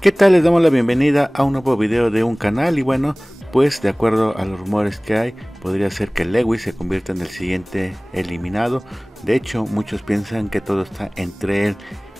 ¿Qué tal? Les damos la bienvenida a un nuevo video de un canal y bueno, pues de acuerdo a los rumores que hay, podría ser que Lewis se convierta en el siguiente eliminado. De hecho, muchos piensan que todo está entre él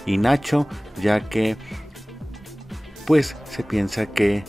y Nacho, ya que pues se piensa que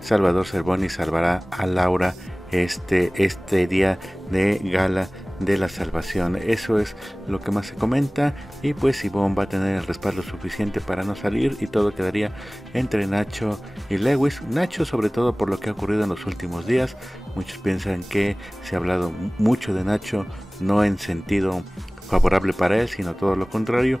Salvador Cervoni salvará a Laura este, este día de gala de la salvación. Eso es lo que más se comenta. Y pues Ivonne va a tener el respaldo suficiente para no salir y todo quedaría entre Nacho y Lewis. Nacho sobre todo por lo que ha ocurrido en los últimos días. Muchos piensan que se ha hablado mucho de Nacho, no en sentido favorable para él, sino todo lo contrario,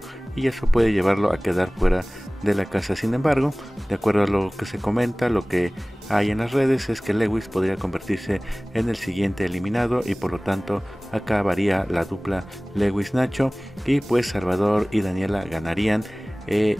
y eso puede llevarlo a quedar fuera de la casa. Sin embargo, de acuerdo a lo que se comenta, lo que hay en las redes es que Lewis podría convertirse en el siguiente eliminado y por lo tanto acabaría la dupla Lewis Nacho y pues Salvador y Daniela ganarían. Eh,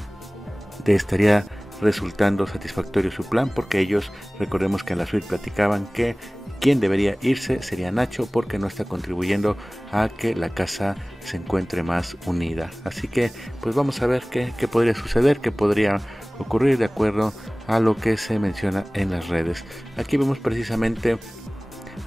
estaría resultando satisfactorio su plan porque ellos recordemos que en la suite platicaban que quien debería irse sería Nacho porque no está contribuyendo a que la casa se encuentre más unida. Así que pues vamos a ver qué, qué podría suceder qué podría ocurrir de acuerdo a lo que se menciona en las redes. Aquí vemos precisamente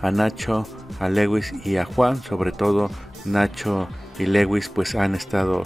a Nacho a Lewis y a Juan. Sobre todo Nacho y Lewis pues han estado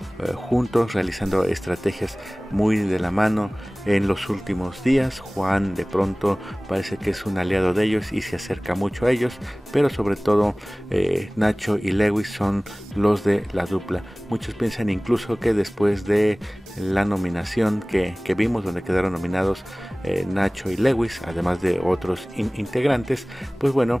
juntos realizando estrategias muy de la mano en los últimos días. Juan de pronto parece que es un aliado de ellos y se acerca mucho a ellos, pero sobre todo eh, Nacho y Lewis son los de la dupla. Muchos piensan incluso que después de la nominación que, vimos, donde quedaron nominados eh, Nacho y Lewis, además de otros integrantes, pues bueno,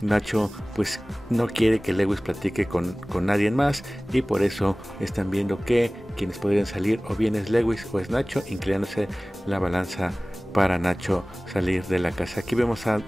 Nacho pues no quiere que Lewis platique con, con nadie más y por eso están viendo que quienes podrían salir o bien es Lewis o es Nacho, inclinándose la balanza para Nacho salir de la casa. Aquí vemos a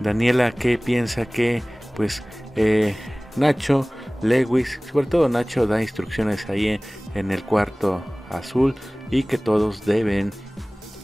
Daniela que piensa que pues eh, Nacho, Lewis, sobre todo Nacho da instrucciones ahí en, el cuarto azul y que todos deben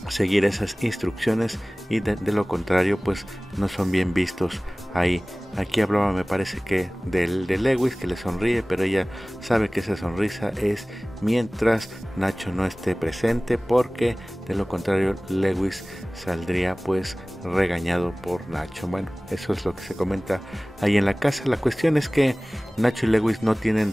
seguir esas instrucciones y de, lo contrario pues no son bien vistos ahí. Aquí hablaba me parece que del de Lewis que le sonríe, pero ella sabe que esa sonrisa es mientras Nacho no esté presente porque de lo contrario Lewis saldría pues regañado por Nacho. Bueno, eso es lo que se comenta ahí en la casa. La cuestión es que Nacho y Lewis no tienen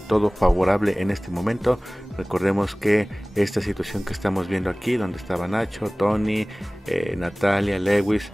todo favorable en este momento. Recordemos que esta situación que estamos viendo aquí, donde estaba Nacho, Tony, eh, Natalia, Lewis,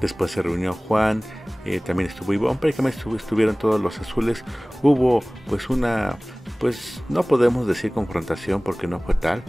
Después se reunió Juan, eh, también estuvo Ivonne, prácticamente estuvieron todos los azules. Hubo pues una, pues no podemos decir confrontación porque no fue tal,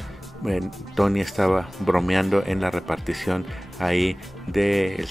Tony estaba bromeando en la repartición ahí de,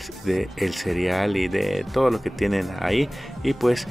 el cereal y de todo lo que tienen ahí. Y pues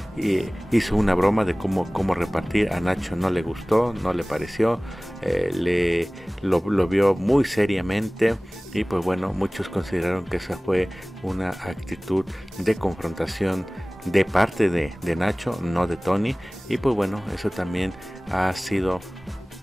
hizo una broma de cómo, cómo repartir. A Nacho no le gustó no le pareció eh, le lo, vio muy seriamente. Y pues bueno muchos consideraron que esa fue una actitud de confrontación de parte de, de Nacho no de Tony. Y pues bueno eso también ha sido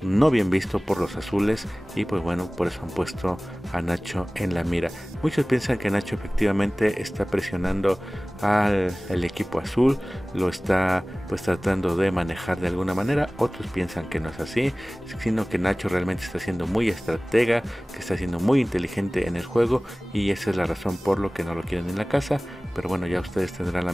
no bien visto por los azules y pues bueno, por eso han puesto a Nacho en la mira. Muchos piensan que Nacho efectivamente está presionando al equipo azul, lo está pues tratando de manejar de alguna manera, otros piensan que no es así, sino que Nacho realmente está siendo muy estratega, que está siendo muy inteligente en el juego y esa es la razón por lo que no lo quieren en la casa, pero bueno, ya ustedes tendrán la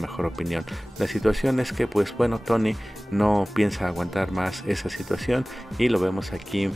mejor opinión. La situación es que pues bueno, Tony no piensa aguantar más esa situación y lo vemos aquí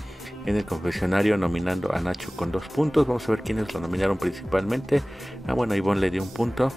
en el confesionario nominando a Nacho con dos puntos. Vamos a ver quiénes lo nominaron principalmente. Ah, bueno, Ivonne le dio un punto.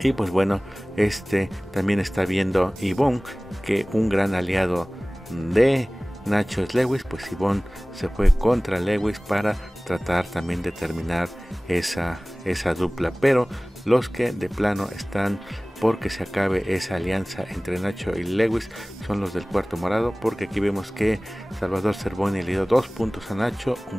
Y pues bueno, este también está viendo Ivonne que un gran aliado de Nacho es Lewis, pues Ivonne se fue contra Lewis para tratar también de terminar esa, esa dupla. Pero los que de plano están porque se acabe esa alianza entre Nacho y Lewis. Son los del cuarto morado porque aquí vemos que Salvador Cervoni le dio dos puntos a Nacho, un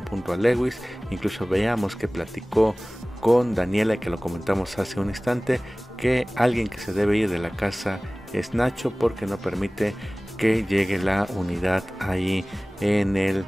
punto a Lewis, incluso veamos que platicó con Daniela que lo comentamos hace un instante que alguien que se debe ir de la casa es Nacho porque no permite que llegue la unidad ahí en el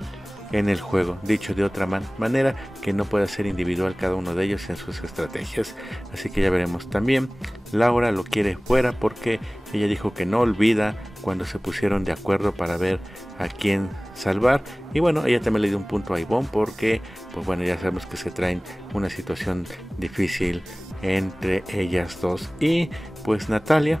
en el juego, dicho de otra manera, que no pueda ser individual cada uno de ellos en sus estrategias. Así que ya veremos también. Laura lo quiere fuera porque ella dijo que no olvida cuando se pusieron de acuerdo para ver a quién salvar. Y bueno, ella también le dio un punto a Ivonne porque, pues bueno, ya sabemos que se traen una situación difícil entre ellas dos. Y pues Natalia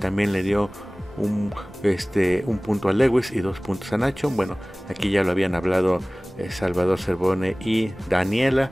también le dio un, este, un punto a Lewis y dos puntos a Nacho. Bueno, aquí ya lo habían hablado eh, Salvador Cervone y Daniela.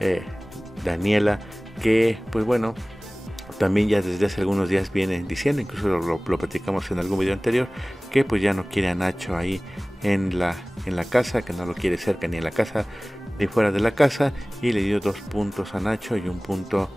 Eh, Daniela, que pues bueno, también ya desde hace algunos días viene diciendo, incluso lo, lo, platicamos en algún video anterior, que pues ya no quiere a Nacho ahí en la, en la casa, que no lo quiere cerca ni en la casa ni fuera de la casa, y le dio dos puntos a Nacho y un punto a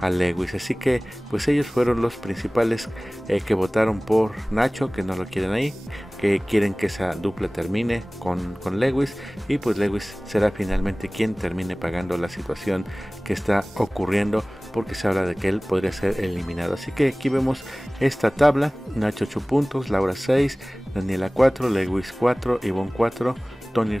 Lewis. Así que pues ellos fueron los principales eh, que votaron por Nacho, que no lo quieren ahí, que quieren que esa dupla termine con, con Lewis y pues Lewis será finalmente quien termine pagando la situación que está ocurriendo porque se habla de que él podría ser eliminado. Así que aquí vemos esta tabla, Nacho 8 puntos, Laura 6, Daniela 4, Lewis 4, Ivonne 4, Tony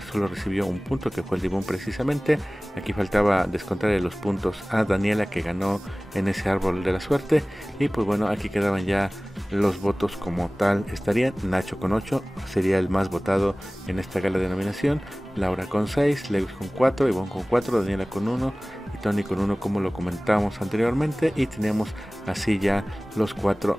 solo recibió un punto que fue el Dimon precisamente. Aquí faltaba descontarle los puntos a Daniela que ganó en ese árbol de la suerte. Y pues bueno, aquí quedaban ya los votos como tal. Estarían Nacho con 8, sería el más votado en esta gala de nominación. Laura con 6, Lewis con 4, Ivonne con 4, Daniela con 1 y Tony con 1 como lo comentamos anteriormente. Y teníamos así ya los cuatro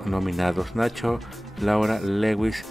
nominados. Nacho, Laura, Lewis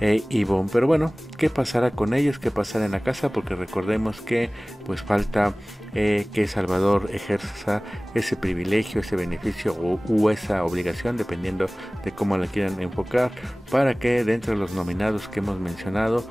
e Ivonne. Pero bueno, ¿qué pasará con ellos? ¿Qué pasará en la casa? Porque recordemos que pues falta eh, que Salvador ejerza ese privilegio, ese beneficio o, esa obligación, dependiendo de cómo la quieran enfocar, para que dentro de los nominados que hemos mencionado,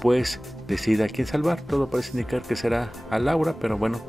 pues decida quién salvar. Todo parece indicar que será a Laura, pero bueno,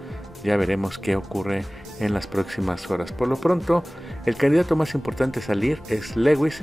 ya veremos qué ocurre en las próximas horas. Por lo pronto, el candidato más importante a salir es Lewis,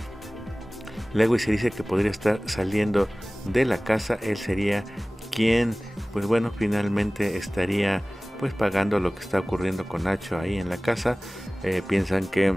Lewis se dice que podría estar saliendo de la casa. Él sería quien, pues bueno, finalmente estaría pues pagando lo que está ocurriendo con Nacho ahí en la casa. Eh, piensan que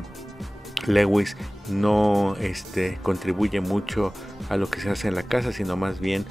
Lewis no este, contribuye mucho a lo que se hace en la casa, sino más bien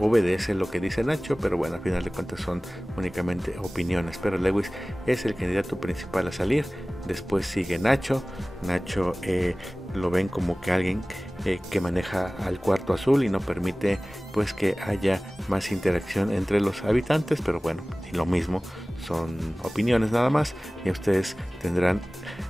obedece lo que dice Nacho, pero bueno, al final de cuentas son únicamente opiniones. Pero Lewis es el candidato principal a salir, después sigue Nacho, Nacho eh, lo ven como que alguien eh, que maneja al cuarto azul y no permite pues que haya más interacción entre los habitantes pero bueno y lo mismo son opiniones nada más y ustedes tendrán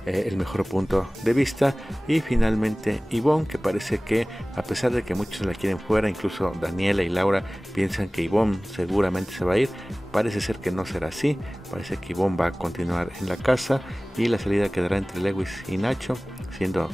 eh, el mejor punto de vista. Y finalmente Ivonne que parece que a pesar de que muchos la quieren fuera incluso Daniela y Laura piensan que Ivonne seguramente se va a ir parece ser que no será así. Parece que Ivonne va a continuar en la casa y la salida quedará entre Lewis y Nacho siendo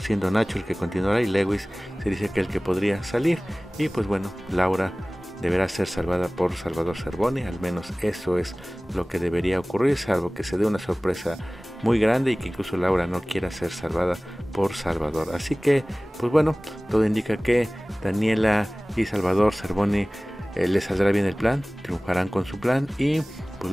siendo Nacho el que continuará y Lewis se dice que el que podría salir. Y pues bueno, Laura deberá ser salvada por Salvador Cervoni, al menos eso es lo que debería ocurrir, salvo que se dé una sorpresa muy grande y que incluso Laura no quiera ser salvada por Salvador. Así que, pues bueno, todo indica que Daniela y Salvador Cervoni eh, les saldrá bien el plan, triunfarán con su plan y pues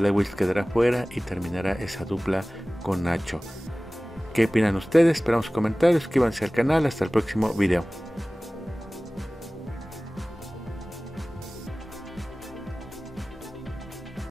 Lewis quedará fuera y terminará esa dupla con Nacho. ¿Qué opinan ustedes? Esperamos comentarios, suscríbanse al canal, hasta el próximo video.